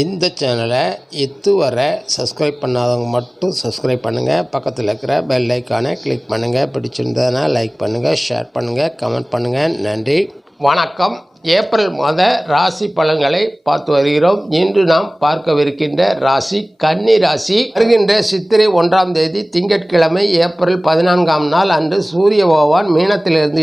இந்த சேனலை இதுவரை சப்ஸ்கிரைப் பண்ணாதவங்க மட்டும் சப்ஸ்கிரைப் பண்ணுங்கள் பக்கத்தில் இருக்கிற பெல் ஐக்கானை கிளிக் பண்ணுங்கள் பிடிச்சிருந்ததுன்னா லைக் பண்ணுங்கள் ஷேர் பண்ணுங்கள் கமெண்ட் பண்ணுங்கள் நன்றி. வணக்கம். ஏப்ரல் மாத ராசி பலன்களை பார்த்து வருகிறோம். இன்று நாம் பார்க்கவிருக்கின்ற ராசி கன்னி ராசி. வருகின்ற சித்திரை ஒன்றாம் தேதி திங்கட்கிழமை ஏப்ரல் பதினான்காம் நாள் அன்று சூரிய பகவான் மீனத்திலிருந்து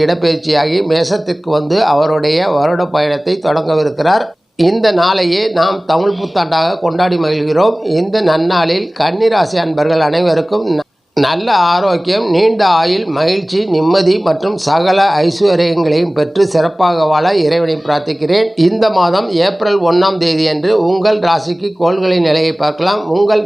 இடப்பெயர்ச்சியாகி மேசத்திற்கு வந்து அவருடைய வருட பயணத்தை தொடங்கவிருக்கிறார். இந்த நாளையே நாம் தமிழ் புத்தாண்டாக கொண்டாடி மகிழ்கிறோம். இந்த நன்னாளில் கன்னிராசி அன்பர்கள் அனைவருக்கும் ந- நல்ல ஆரோக்கியம் நீண்ட ஆயுள் மகிழ்ச்சி நிம்மதி மற்றும் சகல ஐஸ்வர்யங்களையும் பெற்று சிறப்பாக வாழ இறைவனை பிரார்த்திக்கிறேன். இந்த மாதம் ஏப்ரல் ஒன்றாம் தேதி அன்று உங்கள் ராசிக்கு கோள்களின் நிலையை பார்க்கலாம். உங்கள்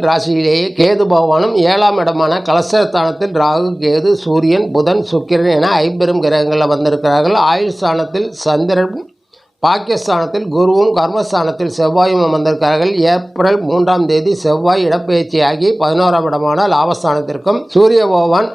ராசியிலேயே கேது பகவானும் ஏழாம் இடமான கலசஸ்தானத்தில் ராகு கேது சூரியன் புதன் சுக்கிரன் என ஐம்பெரும் கிரகங்களில் வந்திருக்கிறார்கள். ஆயுள் ஸ்தானத்தில் சந்திரன் பாகிஸ்தானத்தில் குருவும் கர்மஸ்தானத்தில் செவ்வாயும் அமர்ந்திருக்கிறார்கள். ஏப்ரல் மூன்றாம் தேதி செவ்வாய் இடப்பெயர்ச்சியாகி பதினோராம் இடமான லாபஸ்தானத்திற்கும் சூரிய பகவான்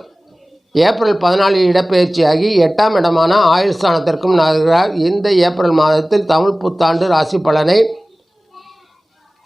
ஏப்ரல் பதினாலில் இடப்பெயர்ச்சியாகி எட்டாம் இடமான ஆயுள் ஸ்தானத்திற்கும் நகர்கிறார். இந்த ஏப்ரல் மாதத்தில் தமிழ் புத்தாண்டு ராசி பலனை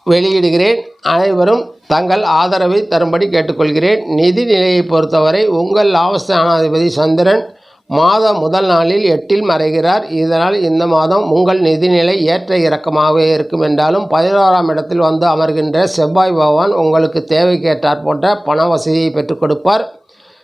வெளியிடுகிறேன். அனைவரும் தங்கள் ஆதரவை தரும்படி கேட்டுக்கொள்கிறேன். நிதி நிலையை பொறுத்தவரை உங்கள் லாபஸ்தானாதிபதி சந்திரன் மாத முதல் நாளில் எட்டில் மறைகிறார். இதனால் இந்த மாதம் உங்கள் நிதிநிலை ஏற்ற இறக்கமாகவே இருக்கும் என்றாலும் பதினோராம் இடத்தில் வந்து அமர்கின்ற செவ்வாய் பகவான் உங்களுக்கு தேவைக்கேற்றார் போன்ற பண வசதியை பெற்றுக் கொடுப்பார்.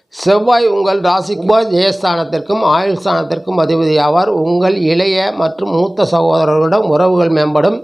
செவ்வாய் உங்கள் ராசிக்கு ஜெயஸ்தானத்திற்கும் ஆயுள் ஸ்தானத்திற்கும் அதிபதி ஆவார் உங்கள் இளைய மற்றும் மூத்த சகோதரர்களிடம் உறவுகள் மேம்படும்.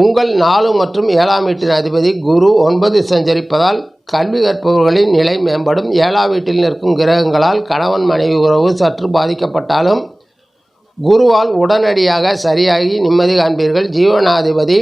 உங்கள் நாலு மற்றும் ஏழாம் வீட்டின் அதிபதி குரு ஒன்பது சஞ்சரிப்பதால் கல்வி கற்பவர்களின் நிலை மேம்படும். ஏழாம் வீட்டில் நிற்கும் கிரகங்களால் கணவன் மனைவி உறவு சற்று பாதிக்கப்பட்டாலும் குருவால் உடனடியாக சரியாகி நிம்மதி காண்பீர்கள். ஜீவனாதிபதி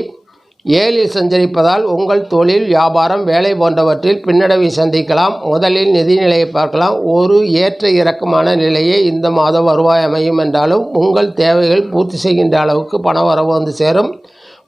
ஏழில் சஞ்சரிப்பதால் உங்கள் தொழில் வியாபாரம் வேலை போன்றவற்றில் பின்னடைவை சந்திக்கலாம். முதலில் நிதிநிலையை பார்க்கலாம். ஒரு ஏற்ற இறக்கமான நிலையே இந்த மாதம் வருவாய் அமையும் என்றாலும் உங்கள் தேவைகள் பூர்த்தி செய்கின்ற அளவுக்கு பண வரவு வந்து சேரும்.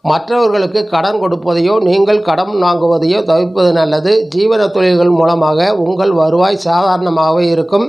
மற்றவர்களுக்கு கடன் கொடுப்பதையோ நீங்கள் கடன் வாங்குவதையோ தவிர்ப்பது நல்லது. ஜீவன தொழில்கள் மூலமாக உங்கள் வருவாய் சாதாரணமாகவே இருக்கும்.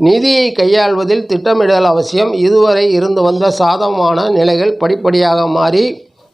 நிதியை கையாள்வதில் திட்டமிடல் அவசியம். இதுவரை இருந்து வந்த சாதகமான நிலைகள் படிப்படியாக மாறி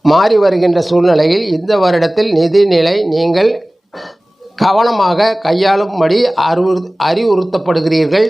மாறி வருகின்ற சூழ்நிலையில் இந்த வருடத்தில் நிதி நிலை நீங்கள் கவனமாக கையாளும்படி அறிவுறு அறிவுறுத்தப்படுகிறீர்கள்.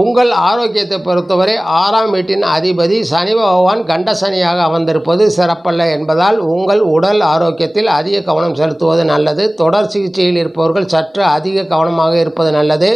உங்கள் ஆரோக்கியத்தை பொறுத்தவரை ஆறாம் வீட்டின் அதிபதி சனி பகவான் கண்ட சனியாக அமர்ந்திருப்பது சிறப்பல்ல என்பதால் உங்கள் உடல் ஆரோக்கியத்தில் அதிக கவனம் செலுத்துவது நல்லது. தொடர் சிகிச்சையில் இருப்பவர்கள் சற்று அதிக கவனமாக இருப்பது நல்லது.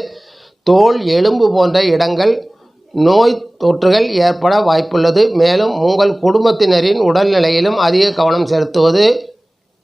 தோல் எலும்பு போன்ற இடங்கள் நோய் தொற்றுகள் ஏற்பட வாய்ப்புள்ளது. மேலும் உங்கள் குடும்பத்தினரின் உடல்நிலையிலும் அதிக கவனம் செலுத்துவது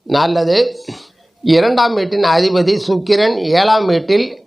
நல்லது. இரண்டாம் வீட்டின் அதிபதி சுக்கிரன் ஏழாம் வீட்டில்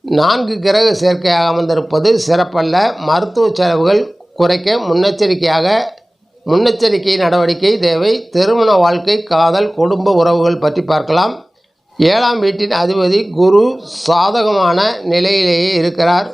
நான்கு கிரக சேர்க்கையாக அமர்ந்திருப்பது சிறப்பல்ல. மருத்துவ செலவுகள் குறைக்க முன்னெச்சரிக்கையாக முன்னெச்சரிக்கை நடவடிக்கை தேவை. திருமண வாழ்க்கை காதல் குடும்ப உறவுகள் பற்றி பார்க்கலாம். ஏழாம் வீட்டின் அதிபதி குரு சாதகமான நிலையிலேயே இருக்கிறார்.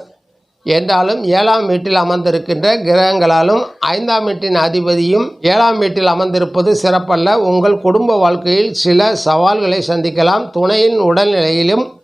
என்றாலும் ஏழாம் வீட்டில் அமர்ந்திருக்கின்ற கிரகங்களாலும் ஐந்தாம் வீட்டின் அதிபதியும் ஏழாம் வீட்டில் அமர்ந்திருப்பது சிறப்பல்ல. உங்கள் குடும்ப வாழ்க்கையில் சில சவால்களை சந்திக்கலாம். துணையின் உடல்நிலையிலும்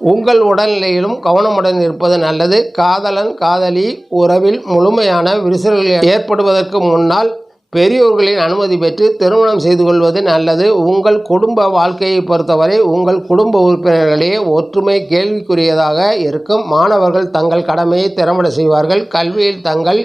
உங்கள் உடல்நிலையிலும் கவனமுடன் இருப்பது நல்லது. காதலன் காதலி உறவில் முழுமையான விரிசல்கள் ஏற்படுவதற்கு முன்னால் பெரியோர்களின் அனுமதி பெற்று திருமணம் செய்து கொள்வது நல்லது. உங்கள் குடும்ப வாழ்க்கையை பொறுத்தவரை உங்கள் குடும்ப உறுப்பினர்களே ஒற்றுமை கேள்விக்குரியதாக இருக்கும். மாணவர்கள் தங்கள் கடமையை திறம்பட செய்வார்கள். கல்வியில் தங்கள்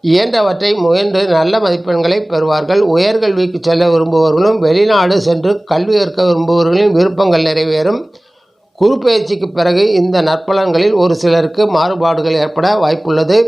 இயன்றவற்றை முயன்று நல்ல மதிப்பெண்களை பெறுவார்கள். உயர்கல்விக்கு செல்ல விரும்புபவர்களும் வெளிநாடு சென்று கல்வி கற்க விரும்புபவர்களின் விருப்பங்கள் நிறைவேறும். குறுப்பெயர்ச்சிக்கு பிறகு இந்த நற்பலன்களில் ஒரு சிலருக்கு மாறுபாடுகள் ஏற்பட வாய்ப்புள்ளது.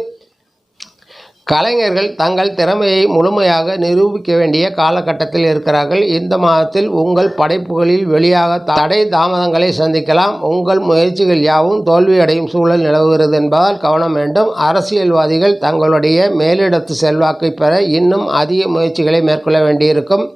கலைஞர்கள் தங்கள் திறமையை முழுமையாக நிரூபிக்க வேண்டிய காலகட்டத்தில் இருக்கிறார்கள். இந்த மாதத்தில் உங்கள் படைப்புகளில் வெளியாக தடை தாமதங்களை சந்திக்கலாம். உங்கள் முயற்சிகள் யாவும் தோல்வியடையும் சூழல் நிலவுகிறது என்பதால் கவனம் வேண்டும். அரசியல்வாதிகள் தங்களுடைய மேலிடத்து செல்வாக்கை பெற இன்னும் அதிக முயற்சிகளை மேற்கொள்ள வேண்டியிருக்கும்.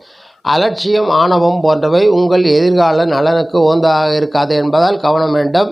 அலட்சியம் ஆணவம் போன்றவை உங்கள் எதிர்கால நலனுக்கு உந்ததாக இருக்காது என்பதால் கவனம் வேண்டும்.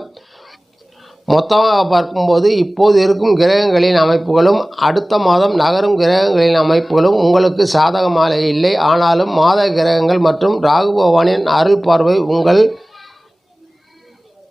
மொத்தமாக பார்க்கும்போது இப்போது இருக்கும் கிரகங்களின் அமைப்புகளும் அடுத்த மாதம் நகரும் கிரகங்களின் அமைப்புகளும் உங்களுக்கு சாதகமாக இல்லை. ஆனாலும் மாத கிரகங்கள் மற்றும் ராகு பகவானின் அருள் பார்வை உங்கள்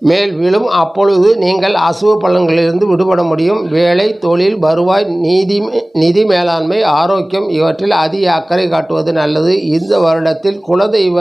மேல் விழும். அப்பொழுது நீங்கள் அசுவ பலன்களிலிருந்து விடுபட முடியும். வேலை தொழில் வருவாய் நீதி நிதி மேலாண்மை ஆரோக்கியம் இவற்றில் அதிக அக்கறை காட்டுவது நல்லது. இந்த வருடத்தில் குலதெய்வ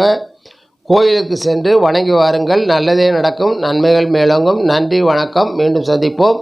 கோயிலுக்கு சென்று வணங்கி வாருங்கள். நல்லதே நடக்கும். நன்மைகள் மேலோங்கும். நன்றி வணக்கம். மீண்டும் சந்திப்போம்.